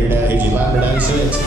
here hit you 596.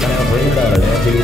Down three hundred dollars, you.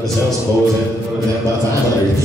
The sales boys and about five hundred.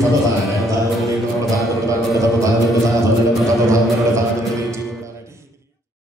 From the line.